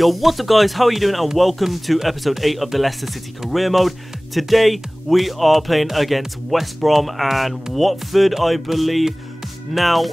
Yo, what's up guys, how are you doing and welcome to episode 8 of the Leicester City career mode. Today we are playing against West Brom and Watford I believe. Now,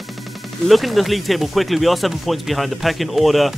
looking at this league table quickly, we are 7 points behind the pecking order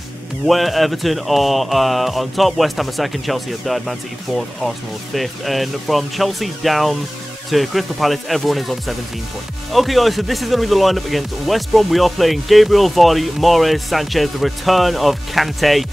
where Everton are uh, on top, West Ham are second, Chelsea are third, Man City fourth, Arsenal fifth, and from Chelsea down to Crystal Palace, everyone is on 17 points. Okay guys, so this is going to be the lineup against West Brom. We are playing Gabriel, Vardy, Mahrez, Sanchez, the return of Kante,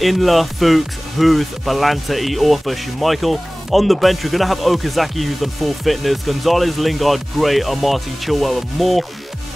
Inler, Fuchs, Huth, Balanta, Iorfa, Schmeichel. On the bench, we're going to have Okazaki, who's on full fitness, Gonzalez, Lingard, Gray, Amartey, Chilwell, and more.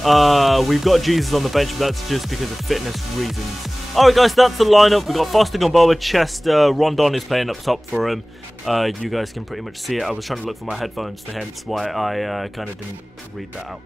Uh, we've got Jesus on the bench, but that's just because of fitness reasons. Alright guys, that's the lineup. We've got Foster, Gamboa, Chester, Rondon is playing up top for him. Uh, you guys can pretty much see it. I was trying to look for my headphones, hence why I uh, kind of didn't read that out.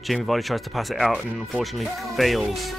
Jamie Vardy tries to pass it out and unfortunately fails.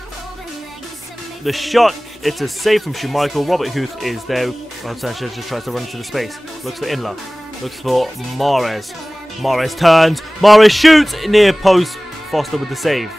The shot, it's a save from Schmeichel. Robert Huth is there. Ron Sanchez just tries to run into the space. Looks for Inler. Looks for Mahrez. Mahrez turns. Mahrez shoots near post. Foster with the save.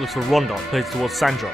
Looks for Rondon. Plays towards Sandro.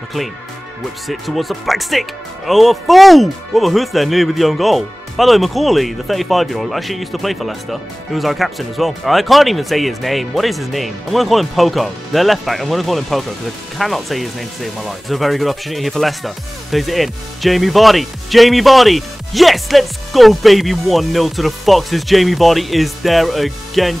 McClean whips it towards the back stick. Oh, a fool! Robert Huth there, nearly with the own goal. By the way, McAuley, the 35-year-old, actually used to play for Leicester. He was our captain as well. I can't even say his name. What is his name? I'm going to call him Poco. Their left back, I'm going to call him Poco because I cannot say his name to save my life. It's a very good opportunity here for Leicester. Plays it in. Jamie Vardy. Jamie Vardy. Yes, let's go, baby. 1-0 to the Foxes. Jamie Vardy is there again,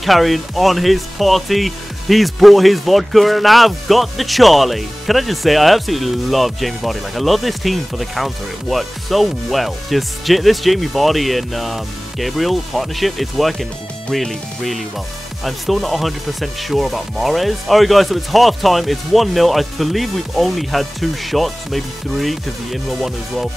carrying on his party. He's brought his vodka and I've got the Charlie. Can I just say, I absolutely love Jamie Vardy. Like, I love this team for the counter. It works so well. Just this Jamie Vardy and um, Gabriel partnership, it's working really, really well. I'm still not 100% sure about Mahrez. Alright guys, so it's half time. It's 1-0. I believe we've only had two shots, maybe three, because the Inler one as well.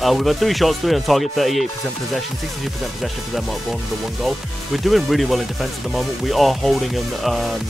Uh, we've had three shots, three on target, 38% possession, 62% possession for them, one the one goal. We're doing really well in defence at the moment. We are holding them um,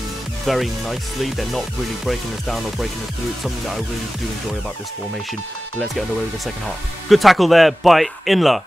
very nicely. They're not really breaking us down or breaking us through. It's something that I really do enjoy about this formation. But let's get underway with the second half. Good tackle there by Inler.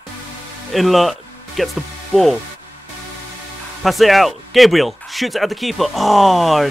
Inler gets the ball. Pass it out. Gabriel shoots it at the keeper. Oh,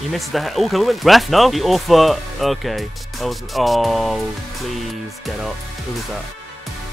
he misses the head. Oh, can we win? Ref, no? The offer. Okay. That was. Oh, please get up. Who was that?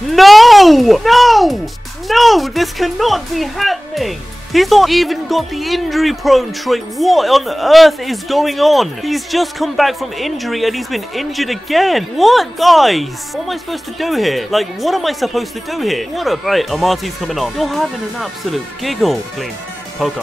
No! No! No! This cannot be happening! He's not even got the injury prone trait. What on earth is going on? He's just come back from injury and he's been injured again. What, guys? What am I supposed to do here? Like, what am I supposed to do here? What a... Right, Amartey's coming on. You're having an absolute giggle. Clean. Poco.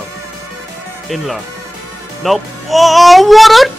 Inler. Nope. Oh, what a...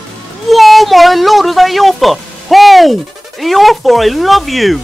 Whoa, my lord, was that Iorfa? Oh, Iorfa, I love you.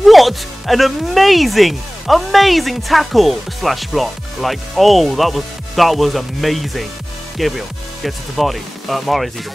What an amazing, amazing tackle slash block. Like, oh, that was that was amazing. Gabriel gets it to Vardy. Uh, Mahrez even.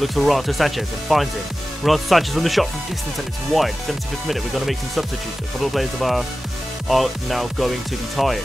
Looks for Renato Sanchez and finds him. Renato Sanchez on the shot from distance and it's wide. 75th minute, we're going to make some substitutes. A couple of players of our are now going to be tired.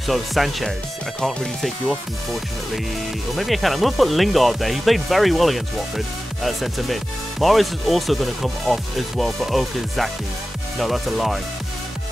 So Sanchez, I can't really take you off, unfortunately. Or maybe I can. I'm going to put Lingard there. He played very well against Watford at centre mid. Mahrez is also going to come off as well for Okazaki. No, that's a lie.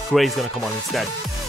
Gray's going to come on instead.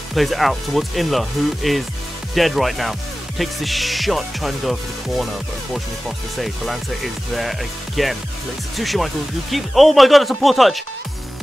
Plays it out towards Inler, who is dead right now. Takes the shot, trying to go for the corner, but unfortunately Foster safe. Balanta is there again. Plays it to Schmeichel, who keeps... Oh my god, that's a poor touch!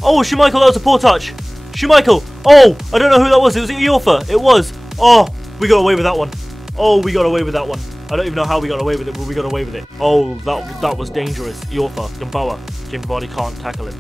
Oh, Schmeichel, that was a poor touch! Schmeichel! Oh, I don't know who that was. It was Iorfa. It was. Oh, we got away with that one. Oh, we got away with that one. I don't even know how we got away with it, but we got away with it. Oh, that that was dangerous. Iorfa, Gamboa. Jimmy Vardy can't tackle him.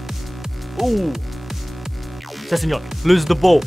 Ooh. Sessegnon loses the ball.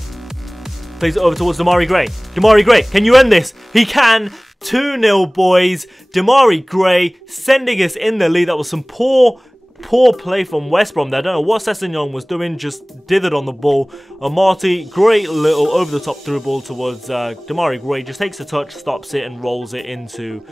Plays it over towards Demarai Gray. Demarai Gray, can you end this? He can. 2-0, boys. Demarai Gray sending us in the lead. That was some poor poor play from West Brom there. I don't know what Sessegnon was doing, just dithered on the ball. Amartey, great little over-the-top through ball towards uh, Demarai Gray. Just takes a touch, stops it, and rolls it into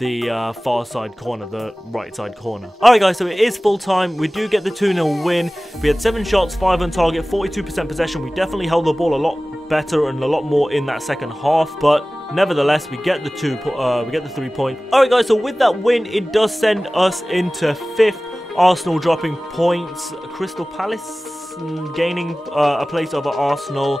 the uh, far side corner, the right side corner. Alright guys, so it is full time. We do get the 2-0 win. We had 7 shots, 5 on target, 42% possession. We definitely held the ball a lot better and a lot more in that second half, but nevertheless, we get the two, uh, we get the three point. Alright guys, so with that win, it does send us into 5th Arsenal dropping points. Crystal Palace gaining uh, a place over Arsenal.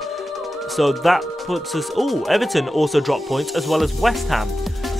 So that puts us... Oh, Everton also dropped points as well as West Ham.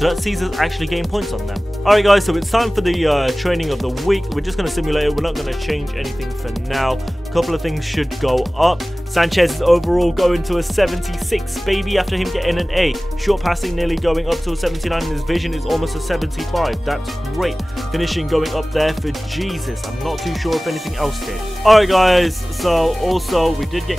So that us actually gain points on them. Alright guys, so it's time for the uh, training of the week. We're just going to simulate it. We're not going to change anything for now. A couple of things should go up. Sanchez is overall going to a 76, baby, after him getting an A. Short passing nearly going up to a 79, and his vision is almost a 75. That's great. Finishing going up there for Jesus. I'm not too sure if anything else did. Alright guys, so also we did get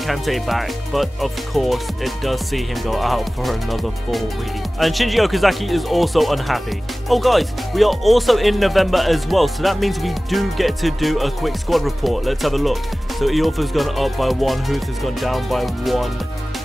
Kante back, but of course it does see him go out for another four weeks. And Shinji Okazaki is also unhappy. Oh guys, we are also in November as well, so that means we do get to do a quick squad report. Let's have a look. So Iorfa's gone up by one, Huth has gone down by one,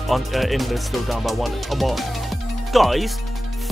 on uh, still down by one. on. Guys,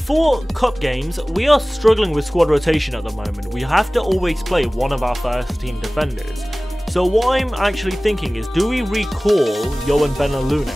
for cup games, we are struggling with squad rotation at the moment. We have to always play one of our first team defenders. So what I'm actually thinking is, do we recall Yohan Benalouane?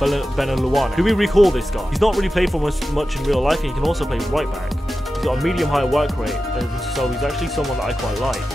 Benalouane. Do we recall this guy? He's not really played for much, much in real life and he can also play right back. He's got a medium high work rate and so he's actually someone that I quite like.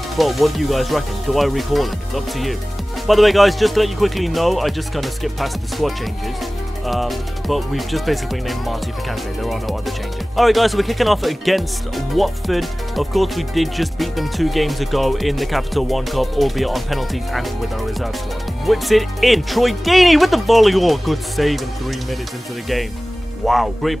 But what do you guys reckon? Do I recall him? It's up to you. By the way guys, just to let you quickly know, I just kind of skipped past the squad changes. Um, but we've just basically named Marty for Kante. There are no other changes. Alright guys, so we're kicking off against Watford. Of course, we did just beat them two games ago in the Capital One Cup, albeit on penalties and with our reserve squad. Whips it in. Troy Deeney with the volley. Oh, good save in three minutes into the game. Wow. Great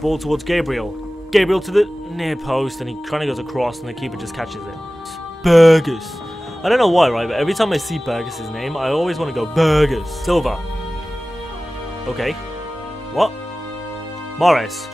ball towards Gabriel. Gabriel to the near post, and he kind of goes across, and the keeper just catches it. Burgess. I don't know why, right? But every time I see Burgess' name, I always want to go Burgess. Silva. Okay. What? Morris.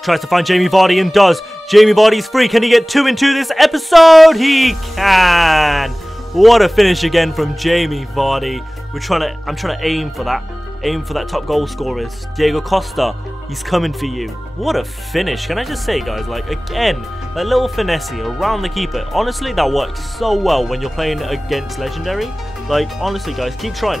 Tries to find Jamie Vardy and does. Jamie Vardy's free. Can he get two into this episode? He can. What a finish again from Jamie Vardy. We're trying to. I'm trying to aim for that. Aim for that top goal scorers. Diego Costa. He's coming for you. What a finish. Can I just say, guys, like, again, that little finesse around the keeper. Honestly, that works so well when you're playing against Legendary. Like, honestly, guys, keep trying.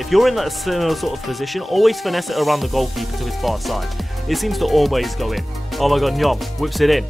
If you're in that similar sort of position, always finesse it around the goalkeeper to his far side. It seems to always go in. Oh my god, Nyom whips it in.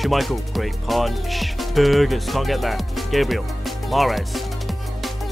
Schmeichel, great punch. Burgess, can't get there. Gabriel, Mahrez.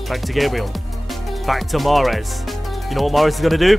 Back to Gabriel. Back to Mahrez. You know what Mahrez is going to do?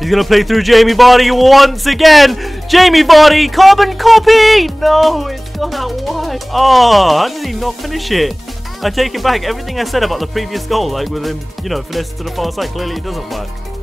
He's going to play through Jamie Vardy once again. Jamie Vardy, carbon copy. No, it's gone out wide. Oh, how did he not finish it? I take it back. Everything I said about the previous goal, like with him, you know, finesse to the far side, clearly it doesn't work.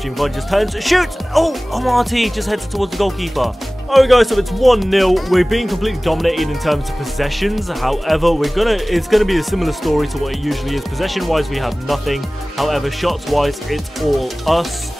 Jim Bond just turns, shoots! Oh, Amartey just heads towards the goalkeeper. Alright guys, so it's 1-0. We're being completely dominated in terms of possessions. However, we're gonna it's gonna be a similar story to what it usually is. Possession-wise, we have nothing. However, shots-wise, it's all us.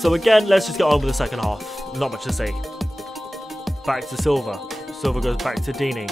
So again, let's just get on with the second half. Not much to say. Back to Silva. Silva goes back to Deeney.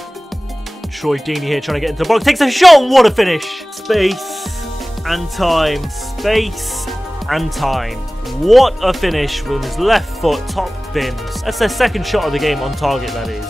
Troy Deeney here trying to get into the box. Takes a shot. What a finish. Space and time. Space and time. What a finish with his left foot top bins. That's their second shot of the game on target, that is.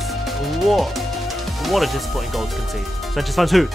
What? What a disappointing goal to concede. Sanchez finds Huth.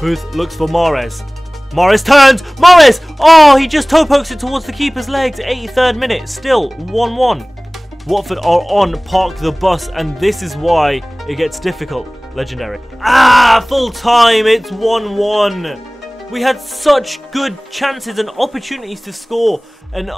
Huth looks for Mahrez. Mahrez turns! Mahrez! Oh, he just toe pokes it towards the keeper's legs. 83rd minute. Still 1-1. Watford are on Park the Bus, and this is why it gets difficult. Legendary. Ah, full time. It's 1-1. We had such good chances and opportunities to score, and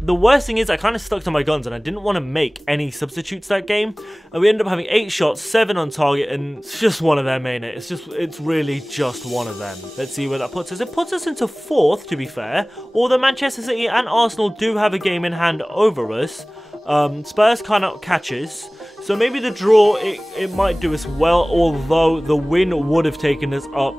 the worst thing is I kind of stuck to my guns and I didn't want to make any substitutes that game. And we ended up having 8 shots, 7 on target, and it's just one of them, ain't it? It's just, it's really just one of them. Let's see where that puts us. It puts us into 4th, to be fair. Although Manchester City and Arsenal do have a game in hand over us. Um, Spurs cannot catch us. So maybe the draw, it, it might do us well, although the win would have taken us up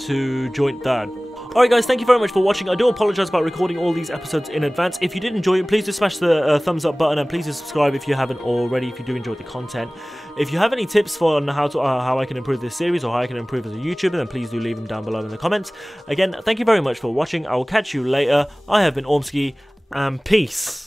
to joint third. Alright guys, thank you very much for watching. I do apologise about recording all these episodes in advance. If you did enjoy it, please do smash the uh, thumbs up button and please do subscribe if you haven't already, if you do enjoy the content. If you have any tips for how to uh, how I can improve this series or how I can improve as a YouTuber, then please do leave them down below in the comments. Again, thank you very much for watching. I will catch you later. I have been Aumski, and peace.